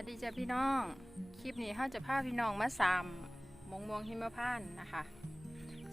วัสดีจ้ะพี่น้อง คลิปนี้เขาจะพาพี่น้องมาสามมงม่วงหิมพานต์นะคะ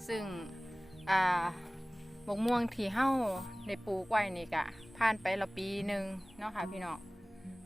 ซึ่งอ่ามงม่วงที่เฮาได้ปลูกไว้นี่กะผ่านไปและปีหนึ่งเนาะค่ะพี่น้อง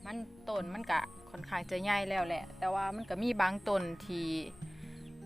มันต้นมันกะค่อนข้างจะใหญ่แล้วแหละ แต่ว่ามันก็มีบางต้นที่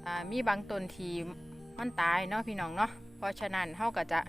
อ่ามีบางต้นที่มันตายเนาะพี่น้องเนาะ เพราะฉะนั้นเฮาก็จะ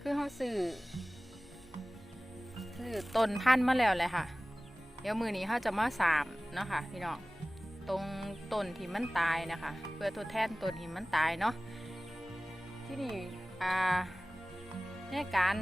คือเฮาซื้อซื้อต้นพันธุ์มาแล้วแหละค่ะ เดี๋ยวมือนี้เขาจะมาสามเนาะค่ะพี่น้องตรงต้นที่มันตายนะคะ เพื่อทดแทนต้นที่มันตายเนาะที่นี่ในการ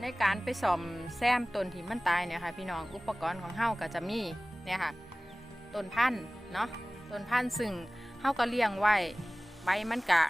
ในการไปซ่อมแซมต้นที่มันตายเนี่ยค่ะพี่น้องอุปกรณ์ของเฮาก็จะมีเนี่ยค่ะต้นพันธุ์เนาะต้นพันธุ์ซึ่งเฮาก็เลี้ยงไว้ใบมันกะ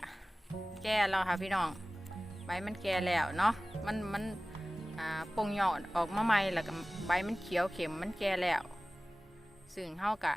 แก่แล้วค่ะพี่น้องใบมันแก่แล้วเนาะมันมัน อ่าปงยอดออกมาใหม่แล้วก็ใบมันเขียวเข็มมันแก่แล้ว ซึ่งเฮากะ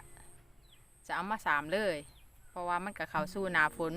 จะเอามาสามเลย เพราะว่ามันกับเขาสู้หนาฝน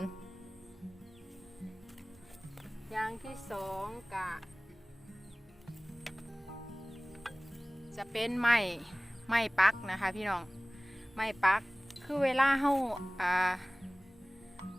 อย่างที่สองกะ จะเป็นไม้ไม้ปักนะคะพี่น้องไม้ปักคือเวลาเฮาอ่า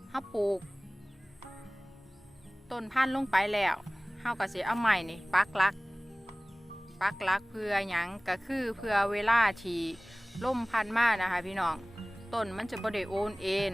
เฮาปลูกต้นพันธุ์ลงไปแล้ว เฮาก็สิเอาใหม่นี่ปักลัก ปักลักเพื่อหยังก็คือเพื่อเวลาที่ล่มพันธุ์มานะคะ พี่น้องต้นมันจะบ่ได้โอนเอ็น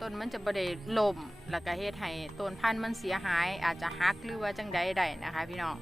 ต้นมันจะบ่ได้ล่มแล้วก็เฮ็ดให้ต้นพันธุ์มันเสียหาย อาจจะหักหรือว่าจังใดได้นะคะ พี่น้อง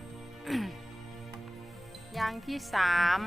อย่างที่สาม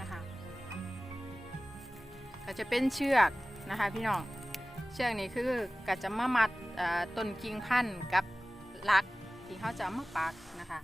นะคะก็จะเป็นเชือกนะคะ พี่น้องเชือกนี้คือก็จะมามัดต้นกิ่งพันธุ์กับ ลักที่เขาจะมาปักนะคะ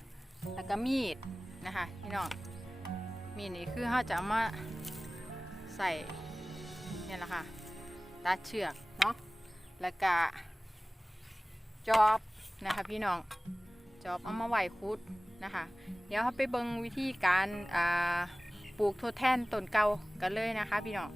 แล้วก็มีดนะคะพี่น้องมีดนี่คือเขาจะมาใส่เนี่ยแหละค่ะตัดเชือกเนาะแล้วก็จอบนะคะพี่น้องจอบเอามาไหวคุดนะคะ เดี๋ยวเขาไปเบิ่งวิธีการปลูกทดแทนต้นเก่ากันเลยนะคะพี่น้อง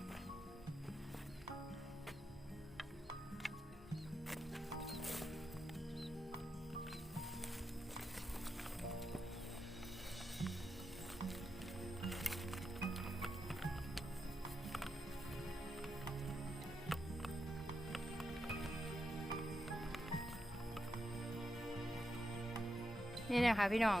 นี่นะคะพี่น้อง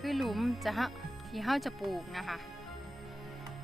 คือหลุมจะฮะที่เฮาจะปลูกนะคะ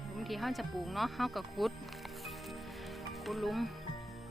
หลุมที่เฮาจะปลูกเนาะเฮากับคุดคุดหลุม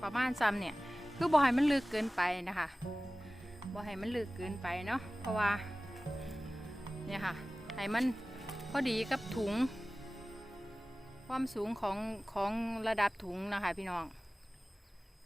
ประมาณซ้ำเนี่ย คือบ่ให้มันลึกเกินไปนะคะบ่ให้มันลึกเกินไปเนาะ เพราะว่าเนี่ยค่ะให้มันพอดีกับถุง ความสูงของของระดับถุงนะคะพี่น้อง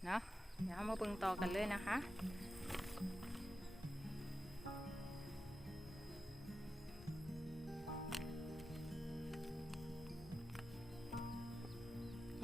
เนาะเดี๋ยวเรามาเบิ่งต่อกันเลยนะคะ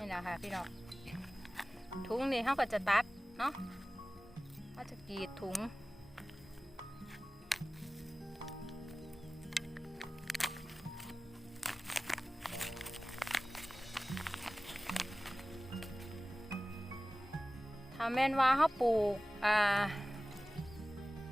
นี่นะคะพี่น้องถุงนี่เขาก็จะตัดเนาะเขาจะกรีดถุงถ้าแม่นว่าเขาปลูกอ่า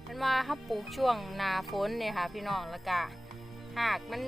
แม่นว่าเขาปลูกช่วงหนาฝนเนี่ยค่ะพี่น้องแล้วก็หากมัน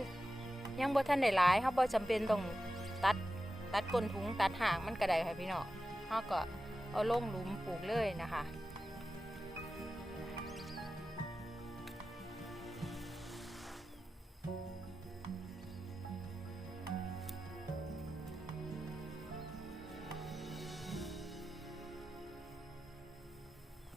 ยังบ่ทันได้หลายเขาบ่จำเป็นต้อง ดก้นถุงตัดหางมันก็ไดค่ะพี่น้องเขาก็เอาลงหลุมปลูกเลยนะคะ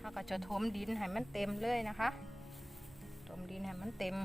เราก็จะถมดินให้มันเต็มเลยนะคะ เต็ม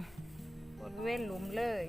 บริเวณหลุมเลย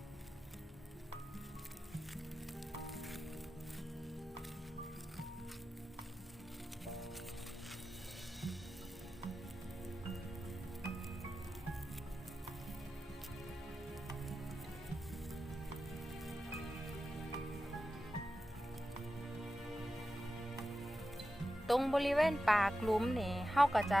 ตรงบริเวณปากหลุมนี่เฮาก็จะ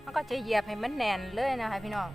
เฮาก็จะเหยียบให้มันแน่นเลยนะคะพี่น้อง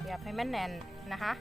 เหยียบให้มันแน่นนะคะ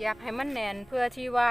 อยากให้มันแน่นเพื่อที่ว่า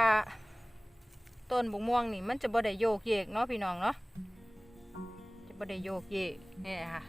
ต้นบุกม่วงนี่มันจะบ่ได้โยกเยกเนาะพี่น้องเนาะจะบ่ได้โยกเยกนี่ค่ะ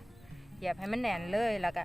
เหยียบให้มันแน่นเลยแล้วก็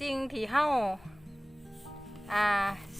สิ่งที่เฮาอ่า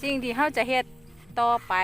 สิ่งที่เฮาจะเฮ็ดต่อไป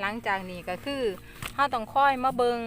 หลังจากนี้ก็คือเฮาต้องค่อยมาเบิง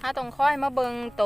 เฮาต้องค่อยมาเบิงโต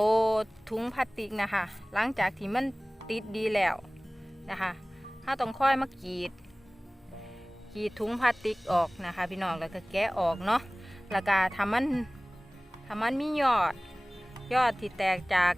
ถุงพลาสติกนะคะหลังจากที่มันติดดีแล้วนะคะเฮาต้องค่อยมากรีดกรีดถุงพลาสติกออกนะคะพี่น้องแล้วก็แกะออกเนาะแล้วก็ทำมันทำมันมียอด ยอดที่แตกจาก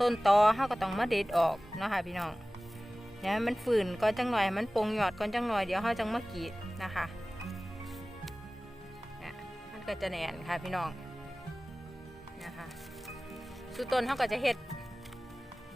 ต้นตอเขาก็ต้องมาเด็ดออกเนาะค่ะพี่น้องเดี๋ยมันฝืนก่อนจังหน่อยมันปรุงยอดก่อนจังหน่อยเดี๋ยวเขาจังมากรีดนะคะเนี่ยมันก็จะแน่นค่ะพี่น้องนะคะสุดต้นเขาก็จะเฮ็ด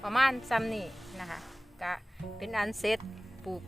ประมาณซ้ำนี่นะคะก็เป็นอันเสร็จปลูก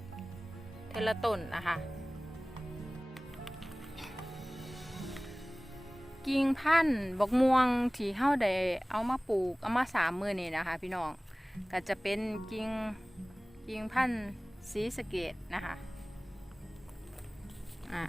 เทละต้นนะคะ กิ่งพันธุ์บกม่วงที่เฮาได้เอามาปลูกเอามาสามมือนี่นะคะ พี่น้องก็จะเป็นกิ่งกิ่งพันธุ์สีสะเกตนะคะอ่า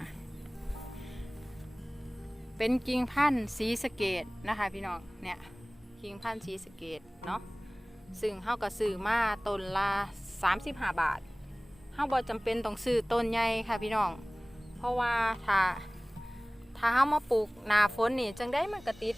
เป็นกิ่งพันธุ์สีสะเกตนะคะพี่น้องเนี่ยกิ่งพันธุ์สีสะเกตเนาะซึ่งเฮาก็ซื้อมาต้นละ35 บาทเฮาบ่จำเป็นต้องซื้อต้นใหญ่ค่ะพี่น้อง เพราะว่าถ้า ถ้าเฮามาปลูกหนาฝนนี่จังได้มันก็ติด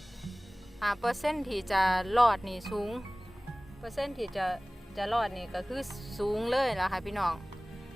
อ่าเปอร์เซ็นต์ที่จะรอดนี่สูง เปอร์เซ็นต์ที่จะจะรอดนี่ก็คือสูงเลยล่ะค่ะพี่น้อง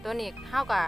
ตัวนี้เฮาก็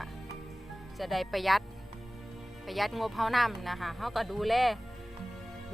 จะได้ประหยัดประหยัดงบเฮานำนะคะเฮาก็ดูแล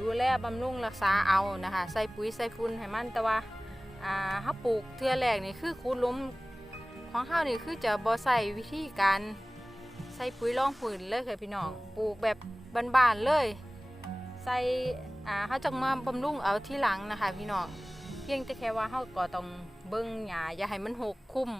ดูแลบำรุงรักษาเอานะคะใส่ปุ๋ยใส่ฝุ่นให้มันแต่ว่าอ่าเฮาปลูกเทื่อแรกนี่คือคูดล้มของข้าวนี่คือจะบ่ใส่วิธีการใส่ปุ๋ยร่องผืนเลยค่ะพี่น้องปลูกแบบ บานๆเลย ใส่อ่าเขาจะมาบำรุงเอาที่หลังนะคะพี่น้องเพียงแต่แค่ว่าเขาก็ต้องเบิ้งหญ้าอย่าให้มันหกคุ้ม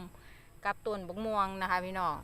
กับต้นบกม่วงนะคะพี่น้อง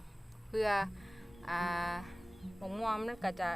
เพื่ออ่าบกม่วงมันก็จะ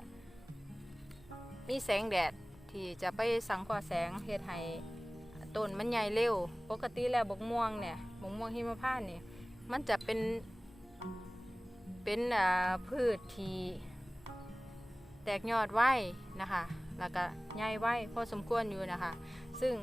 มีแสงแดดที่จะไปสังเคราะห์แสงเฮ็ดให้ต้นมันใหญ่เร็ว ปกติแล้วบกม่วงเนี่ยบกม่วงหิมพานต์นี่มันจะเป็นเป็นอ่าพืชที่ แตกยอดไว้นะคะ แล้วก็ใหญ่ไว้พอสมควรอยู่นะคะ ซึ่ง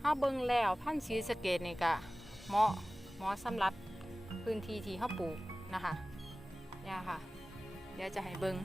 เฮาเบิ่งแล้วพันธุ์สีสเกตนี่ก็เหมาะเหมาะสำหรับพื้นที่ที่เฮาปลูกนะคะเนี่ยค่ะ เดี๋ยวจะให้เบิ่ง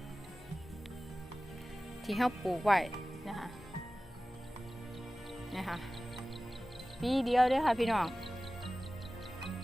ที่เฮาปลูกไว้นะคะเนี่ยค่ะปีเดียวเด้อค่ะพี่น้อง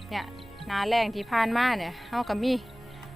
เนี่ยนาแรงที่ผ่านมาเนี่ยเฮาก็มี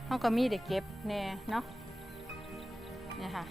เฮาก็มีได้เก็บแน่เนาะ นี่ยค่ะ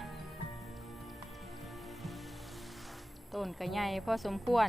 ต้นก็ใหญ่พอสมควร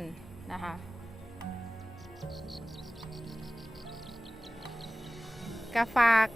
นะคะก็ฝาก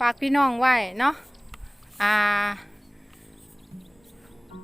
ฝากพี่น้องไว้เนาะ อ่า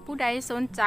ผู้ใดสนใจ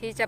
ที่จะ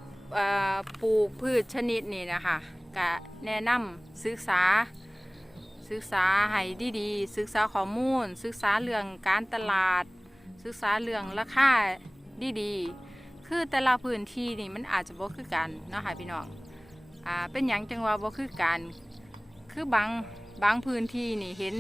ปลูกพืชชนิดนี้นะคะก็แนะนำศึกษา ศึกษาให้ดีๆ ศึกษาข้อมูล ศึกษาเรื่องการตลาด ศึกษาเรื่องราคาดีๆ คือแต่ละพื้นที่นี่มันอาจจะบ่คือกันเนาะค่ะพี่น้องอ่าเป็นหยังจังว่าบ่คือกัน คือบางบางพื้นที่นี่เห็น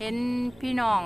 เห็นพี่น้อง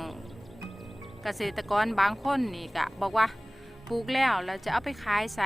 เกษตรกรบางคนนี่ก็บอกว่าปลูกแล้วเราจะเอาไปขายไส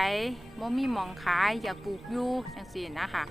บ่มีหมองขายอยากปลูกอยู่จังซี่นะคะ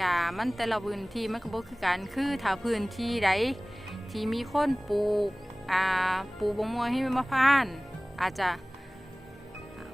กะมันแต่ละพื้นที่มันก็บ่คือกันคือถ้าพื้นที่ใดที่มีคนปลูกอ่าปลูกบงมวงให้มะพร้านอาจจะ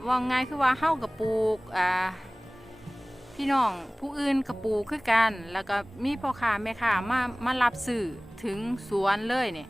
ว่าง่ายคือว่าเฮากับปลูกอ่าพี่น้องผู้อื่นกับปลูกคือกัน แล้วก็มีพ่อค้าแม่ค้ามามารับซื้อถึงสวนเลยเนี่ย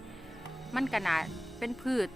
มันก็น่าเป็นพืช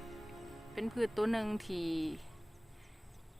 เป็นพืชตัวหนึ่งที่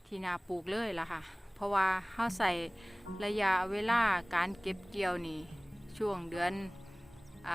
ที่นาปลูกเลยล่ะค่ะ เพราะว่าเขาใส่ระยะเวลาการเก็บเกี่ยวนี่ช่วงเดือนอ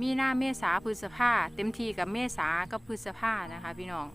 มีนาเมษาพฤษภาเต็มทีกับเมษากับพฤษภานะคะพี่น้อง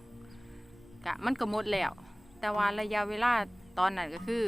กะมันก็หมดแล้ว แต่ว่าระยะเวลาตอนนั้นก็คือ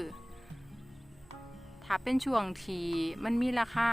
ถ้าเป็นช่วงที่มันมีราคา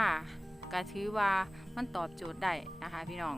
ก็ถือว่ามันตอบโจทย์ได้นะคะพี่น้อง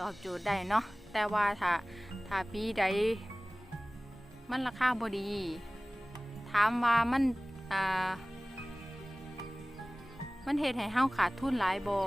ตอบโจทย์ได้เนาะแต่ว่าถ้าถ้าปีใด มันราคาบดี ถามว่ามันอ่ามันเหตุให้เฮาขาดทุนหลายบอ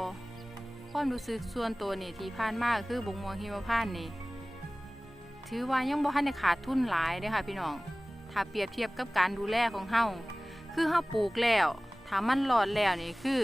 ความรู้สึกส่วนตัวนี่ที่ผ่านมาคือบงมวงหิมพานนี่ ถือว่ายังบ่ทันได้ขาดทุนหลายเด้ค่ะพี่น้อง ถ้าเปรียบเทียบกับการดูแลของเฮาคือเฮาปลูกแล้วถ้ามันรอดแล้วนี่คือ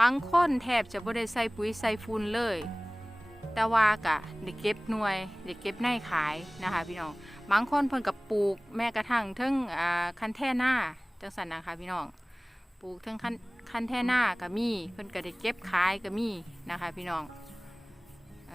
บางคนแทบจะบ่ได้ใส่ปุ๋ยใส่ฝุ่นเลย แต่ว่ากะได้เก็บหน่วยได้เก็บในขายนะคะพี่น้องบางคนเพิ่นกับปลูกแม้กระทั่งทั้งคันแท่หน้าจังสันนะคะพี่น้องปลูกทั้งคันคันแท่หน้าก็มีเพิ่นก็ได้เก็บขายก็มีนะคะพี่น้องอ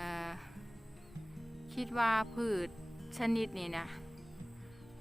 คิดว่าพืชชนิดนี้นะ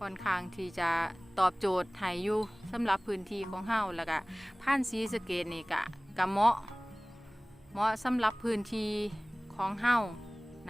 ค่อนข้างที่จะตอบโจทย์ให้อยู่สำหรับพื้นที่ของเฮาแล้วก็พันธุ์สีสเกตนี่ก็กะเหมาะเหมาะสำหรับพื้นที่ ของเฮา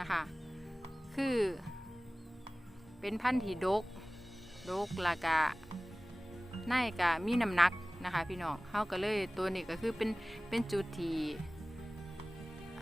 นะคะ คือเป็นพันธุ์ที่ดกดกล้วก็ในก็มีน้ำหนักนะคะพี่น้องเฮาก็เลยตัวนี้ก็คือเป็นเป็นจุดที่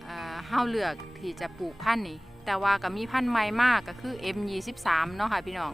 อ่าเฮาเลือกที่จะปลูกพันธุ์นี่แต่ว่าก็มีพันธุ์ใหม่มากก็คือ M23 เนาะค่ะพี่น้อง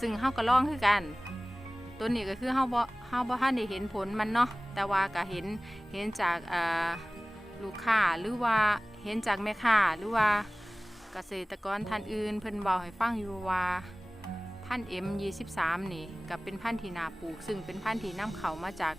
ซึ่งเฮาก็ลองคือกัน ตัวนี้ก็คือเฮาบ่เฮาบ่ทันได้เห็นผลมันเนาะ แต่ว่าก็เห็นเห็นจากอ่า ลูกค้าหรือว่าเห็นจากแม่ค้าหรือว่าเกษตรกรท่านอื่น เพิ่นเว้าให้ฟังอยู่ว่าพันธุ์ M23 นี่ก็เป็นพันธุ์ที่นาปลูก ซึ่งเป็นพันธุ์ที่นำเข้ามาจาก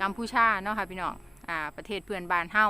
กัมพูชาเนาะค่ะพี่น้องอ่าประเทศเพื่อนบ้านเฮา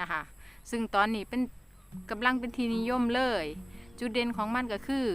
นะคะซึ่งตอนนี้เป็นกำลังเป็นที่นิยมเลย จุดเด่นของมันก็คือ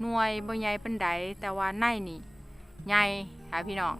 หน่วยบ่ใหญ่ปานใดแต่ว่าในนี่ใหญ่ค่ะพี่น้อง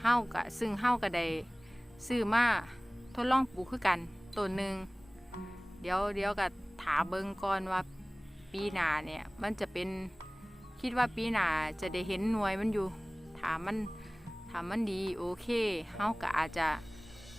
เฮาก็ซึ่งเฮาก็ได้ซื้อมาทดลองปลูกคือกัน ต้นหนึ่งเดี๋ยวเดี๋ยวก็ถาเบิงก่อนว่าปีหน้าเนี่ยมันจะเป็นคิดว่าปีหน้าจะได้เห็นหน่วยมันอยู่ถามมันถามมันดีโอเคเฮาก็อาจจะ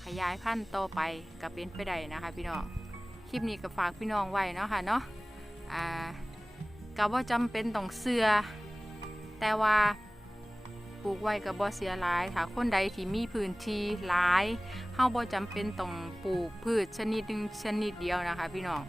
ขยายพันธุ์ต่อไปก็เป็นไปได้นะคะ พี่น้องคลิปนี้ก็ฝากพี่น้องไว้เนาะค่ะเนาะอ่าก็บ่าจำเป็นต้องเสือแต่ว่า ปลูกไว้ก็บ่เสียหลายถ้าคนใดที่มีพื้นที่หลายเฮาบ่จำเป็นต้องปลูกพืชชนิดหนึ่งชนิดเดียวนะคะ พี่น้อง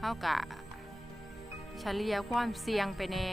เฮากะเฉลี่ยความเสี่ยงไปแน่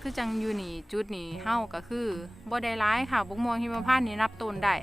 คือจังอยู่นี่จุดนี้เฮาก็คือบ่ได้ร้ายค่ะบกม่วงหิมพานต์นี่นับต้นได้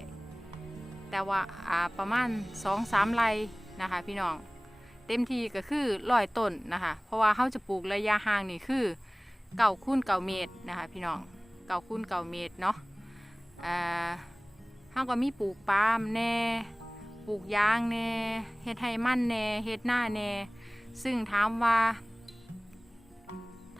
แต่ว่าอ่าประมาณ2-3ไร่นะคะ พี่น้องเต็มที่ก็คือร้อยต้นนะคะ เพราะว่าเฮาจะปลูกระยะห่างนี่คือเก่าคูณเก่าเมตรนะคะ พี่น้อง เก่าคูณเก่าเมตรเนาะอ่าเฮาก็มีปลูกปาล์มแน่ปลูกยางแน่เฮ็ดไห้มันแน่เฮ็ดหน้าแน่ซึ่งถามว่า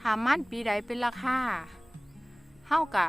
ถามมันปีใดเป็นราคาเฮากะ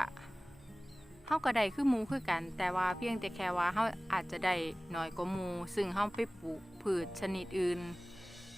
เฮาก็ได้คือมูคือกัน แต่ว่าเพียงแต่แค่ว่าเฮาอาจจะได้น้อยกว่ามู ซึ่งเฮาไปปลูกพืชชนิดอื่น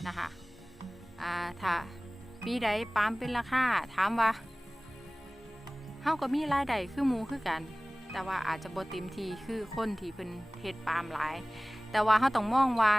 นะคะอ่าถ้าปีใดปาล์มเป็นราคาถามว่า เฮาก็มีรายได้คือหมูคือกัน แต่ว่าอาจจะบ่เต็มทีคือคนที่เพิ่นเฮ็ดปาล์มหลาย แต่ว่าเฮาต้องมองว่า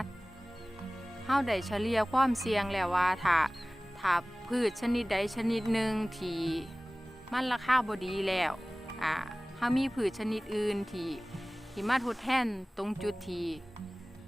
เฮาได้เฉลี่ยความเสี่ยงแล้วว่าถ้าถ้าพืชชนิดใดชนิดหนึ่งที่มันราคาบ่ดีแล้วอ่าเฮามีพืชชนิดอื่นที่ที่มาทดแทนตรงจุดที่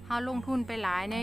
เฮาลงทุนไปหลายใน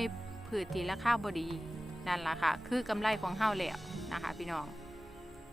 พืชที่ราคาบ่ดีนั่นล่ะค่ะ คือกำไรของเฮาแล้วนะคะพี่น้อง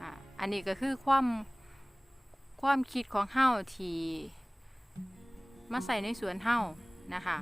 อ่าอันนี้ก็คือความ ความคิดของเฮาที่มาใส่ในสวนเฮานะคะ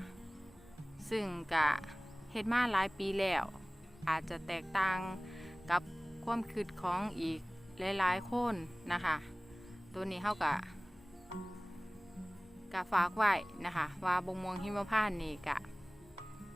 ซึ่งกะเฮ็ดมาหลายปีแล้ว อาจจะแตกต่างกับความคิดของอีกหลายๆคนนะคะ ตัวนี้เฮากะกะฝากไว้นะคะ ว่าบงมวงหิมพานต์นี่กะ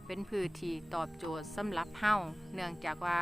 เป็นพืชที่ตอบโจทย์สำหรับเฮาเนื่องจากว่า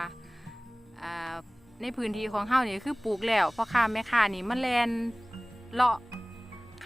อ่าในพื้นที่ของเฮานี่คือปลูกแล้วพ่อค้าแม่ค้านี่มันแลน เลาะ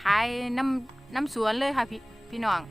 ขายน้ำน้ำสวนเลยค่ะพี่พี่น้อง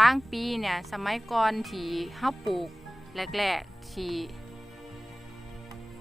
บางปีเนี่ยสมัยก่อนที่เฮาปลูกแรกๆที่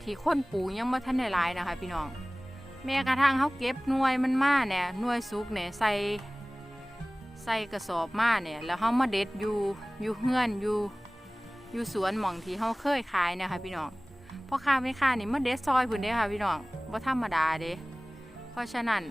ที่คนปลูกยังบ่ทันได้หลายนะคะพี่น้อง แม้กระทั่งเฮาเก็บหน่วยมันมาเนี่ยหน่วยสุกเนี่ยใส่ใส่กระสอบมาเนี่ยแล้วเฮามาเด็ดอยู่อยู่เฮือนอยู่อยู่สวนหม่องที่เฮาเคยขายนะคะพี่น้องพ่อค้าแม่ค้านี่มันเด็ดซอยพุ่นเด้ค่ะพี่น้องบ่ธรรมดาเด้เพราะฉะนั้น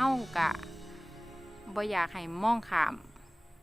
เฮากะบ่อยากให้มองขาม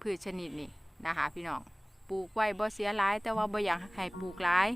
พืชชนิดนี้นะคะ พี่น้องปลูกไว้บ่เสียหลาย แต่ว่าบ่อยากให้ปลูกหลาย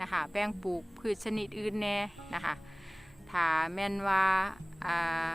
นะคะแบ่งปลูกพืชชนิดอื่นแน่นะคะถ้าแม่นว่าอ่า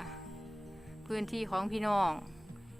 พื้นที่ของพี่น้อง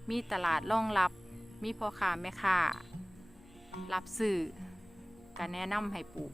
มีตลาดรองรับมีพ่อค้าแม่ค้ารับซื้อก็แนะนำให้ปลูก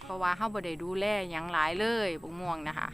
เพราะว่าเฮาบ่ได้ดูแลหยังหลายเลยบกม่วงนะคะ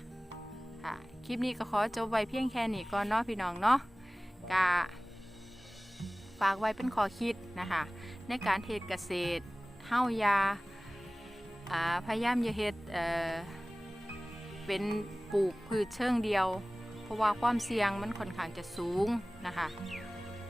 ค่ะ คลิปนี้ก็ขอจบไว้เพียงแค่นี้ก่อนเนาะพี่น้องเนาะกะฝากไว้เป็นข้อคิดนะคะในการเฮ็ดเกษตรเฮายาพยายามอย่าเฮ็ดเออเป็นปลูกพืชเชิงเดียว เพราะว่าความเสี่ยงมันค่อนข้างจะสูงนะคะ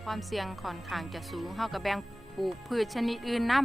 ความเสี่ยงค่อนข้างจะสูงเฮาก็แบ่งปลูกพืชชนิดอื่นนํ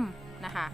นะคะ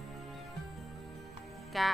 กะ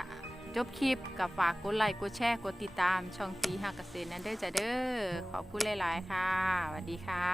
จบคลิปกับฝากกดไลค์กดแชร์กดติดตามช่องตีหักเกษตรนั้นเด้อจ้ะเด้อขอบคุณหลาย ๆ ค่ะสวัสดีค่ะ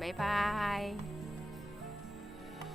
บ๊ายบาย